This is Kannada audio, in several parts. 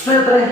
ಸ್ನೇಹಿತರೆ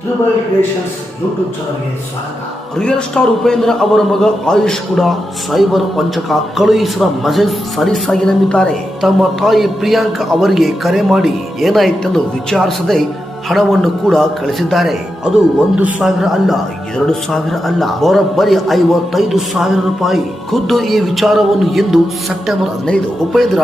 ತ್ರಿಬಲ್ ಕ್ರಿಯೇಷನ್ಸ್ ಯೂಟ್ಯೂಬ್ ಚಾನಲ್ಗೆ ಸ್ವಾಗತ. ರಿಯಲ್ ಸ್ಟಾರ್ ಉಪೇಂದ್ರ ಅವರ ಮಗ ಆಯುಷ್ ಕೂಡ ಸೈಬರ್ ವಂಚಕ ಕಳುಹಿಸಿದ ಮೆಸೇಜ್ ಸರಿಸಾಗಿ ನಂಬಿದ್ದಾರೆ. ತಮ್ಮ ತಾಯಿ ಪ್ರಿಯಾಂಕಾ ಅವರಿಗೆ ಕರೆ ಮಾಡಿ ಏನಾಯಿತೆಂದು ವಿಚಾರಿಸದೆ ಹಣವನ್ನು ಕೂಡ ಕಳಿಸಿದ್ದಾರೆ. ಅದು ಒಂದು ಸಾವಿರ ಅಲ್ಲ, ಎರಡು ಸಾವಿರ ಅಲ್ಲ. ಬರೋಬ್ಬರಿ ಐವತ್ತೈದು ಸಾವಿರ ರೂಪಾಯಿ. ಖುದ್ದು ಈ ವಿಚಾರವನ್ನು ಎಂದು ಸೆಪ್ಟೆಂಬರ್ ಹದಿನೈದು ಉಪೇಂದ್ರ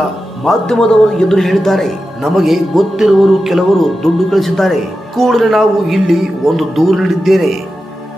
ಮಾಧ್ಯಮದವರು ಎದುರು ಹೇಳಿದ್ದಾರೆ. ನಮಗೆ ಗೊತ್ತಿರುವರು ಕೆಲವರು ದುಡ್ಡು ಕಳಿಸಿದ್ದಾರೆ. ಕೂಡಲೇ ನಾವು ಇಲ್ಲಿ ಒಂದು ದೂರು ನೀಡಿದ್ದೇನೆ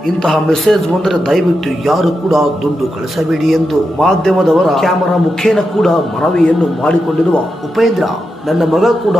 ಇಂತಹ ಮೆಸೇಜ್ ಬಂದರೆ ದಯವಿಟ್ಟು ಯಾರು ಕೂಡ ದುಡ್ಡು ಕಳಿಸಬೇಡಿ ಎಂದು ಮಾಧ್ಯಮದವರ ಕ್ಯಾಮರಾ ಮುಖೇನ ಕೂಡ ಮನವಿಯನ್ನು ಮಾಡಿಕೊಂಡಿರುವ ಉಪೇಂದ್ರ, ನನ್ನ ಮಗ ಕೂಡ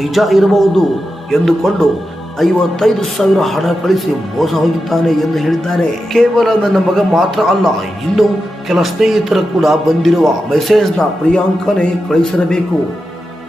ನಿಜ ಇರಬಹುದು. ಎಂದುಕೊಂಡು ಐವತ್ತೈದು ಸಾವಿರ ಹಣ ಕಳಿಸಿ ಮೋಸ ಹೋಗಿದ್ದಾನೆ ಎಂದು ಹೇಳಿದ್ದಾರೆ. ಕೇವಲ ನನ್ನ ಮಗ ಮಾತ್ರ ಅಲ್ಲ, ಇನ್ನು ಕೆಲ ಸ್ನೇಹಿತರು ಕೂಡ ಬಂದಿರುವ ಮೆಸೇಜ್ನ ಪ್ರಿಯಾಂಕನೇ ಕಳಿಸಿರಬೇಕು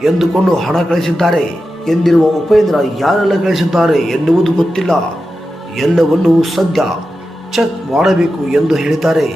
ಎಂದುಕೊಂಡು ಹಣ ಕಳಿಸಿದ್ದಾರೆ. ಎಂದಿರುವ ಉಪೇಂದ್ರ ಯಾರೆಲ್ಲ ಕಳಿಸಿದ್ದಾರೆ ಎನ್ನುವುದು ಗೊತ್ತಿಲ್ಲ. ಎಲ್ಲವನ್ನೂ ಸದ್ಯ ಚೆಕ್ ಮಾಡಬೇಕು ಎಂದು ಹೇಳಿದ್ದಾರೆ.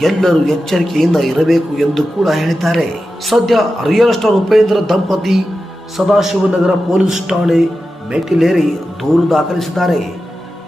ಎಲ್ಲರೂ ಎಚ್ಚರಿಕೆಯಿಂದ ಇರಬೇಕು ಎಂದು ಕೂಡ ಹೇಳಿದ್ದಾರೆ. ಸದ್ಯ ರಿಯಲ್ ಸ್ಟಾರ್ ಉಪೇಂದ್ರ ದಂಪತಿ ಸದಾಶಿವನಗರ ಪೊಲೀಸ್ ಠಾಣೆ ಮೆಟ್ಟಿಲೇರಿ ದೂರು ದಾಖಲಿಸಿದ್ದಾರೆ.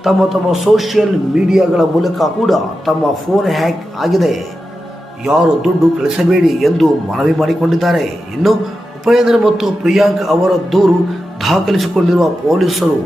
ತಮ್ಮ ತಮ್ಮ ಸೋಷಿಯಲ್ ಮೀಡಿಯಾಗಳ ಮೂಲಕ ಕೂಡ ತಮ್ಮ ಫೋನ್ ಹ್ಯಾಕ್ ಆಗಿದೆ. ಯಾರು ದುಡ್ಡು ಕಳಿಸಬೇಡಿ ಎಂದು ಮನವಿ ಮಾಡಿಕೊಂಡಿದ್ದಾರೆ. ಇನ್ನು ಉಪೇಂದ್ರ ಮತ್ತು ಪ್ರಿಯಾಂಕ್ ಅವರ ದೂರು ದಾಖಲಿಸಿಕೊಂಡಿರುವ ಪೊಲೀಸರು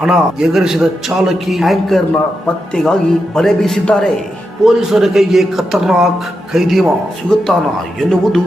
ಹಣ ಎಗರಿಸಿದ ಚಾಲಕಿ ಆಂಕರ್ನ ಪತ್ತೆಗಾಗಿ ಬಲೆ ಬೀಸಿದ್ದಾರೆ. ಪೊಲೀಸರ ಕೈಗೆ ಖತರ್ನಾಕ್ ಕೈದೀವ ಸಿಗುತ್ತಾನ ಎನ್ನುವುದು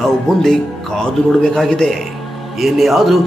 ನಾವು ಮುಂದೆ ಕಾದು ನೋಡಬೇಕಾಗಿದೆ. ಏನೇ ಆದರೂ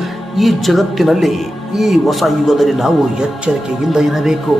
ಈ ಜಗತ್ತಿನಲ್ಲಿ ಈ ಹೊಸ ಯುಗದಲ್ಲಿ ನಾವು ಎಚ್ಚರಿಕೆಯಿಂದ ಇರಬೇಕು.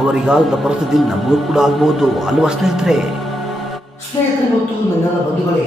ಅವರಿಗಾದ ಪರಿಸ್ಥಿತಿ ನಮಗೂ ಕೂಡ ಆಗ್ಬೋದು. ಅಲ್ವಾ ಸ್ನೇಹಿತರೆ? ಸ್ನೇಹಿತರೆ ಮತ್ತು ನನ್ನ ಬಂಧುಗಳೇ,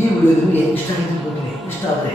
ಈ ವಿಡಿಯೋ ನಿಮಗೆ ಇಷ್ಟ ಆಗಿದೆ ಇಷ್ಟ ಆದರೆ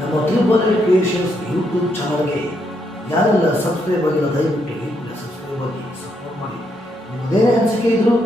ನಮ್ಮ ತ್ರಿಬಲ್ ಕ್ರಿಯೇಷನ್ಸ್ ಯೂಟ್ಯೂಬ್ ಚಾನಲ್ಗೆ ಯಾರೆಲ್ಲ ಸಬ್ಸ್ಕ್ರೈಬ್ ಆಗಿಲ್ಲ, ದಯವಿಟ್ಟು ಈಗಲೇ ಸಬ್ಸ್ಕ್ರೈಬ್ ಆಗಿ ಸಪೋರ್ಟ್ ಮಾಡಿ. ನಿಮ್ಮದೇನೇ ಅನಿಸಿಕೆ ಇದ್ರು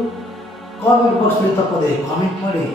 ಕಾಮೆಂಟ್ ಬಾಕ್ಸ್ನಲ್ಲಿ ತಪ್ಪದೆ ಕಾಮೆಂಟ್ ಮಾಡಿ.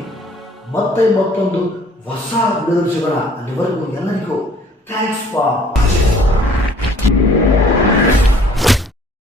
ಮತ್ತೆ ಮತ್ತೊಂದು ಹೊಸ ವಿಡಿಯೋದಲ್ಲಿ ಸಿಗೋಣ ಅಲ್ಲಿವರೆಗೂ ಎಲ್ಲರಿಗೂ ಥ್ಯಾಂಕ್ಸ್ ಫಾರ್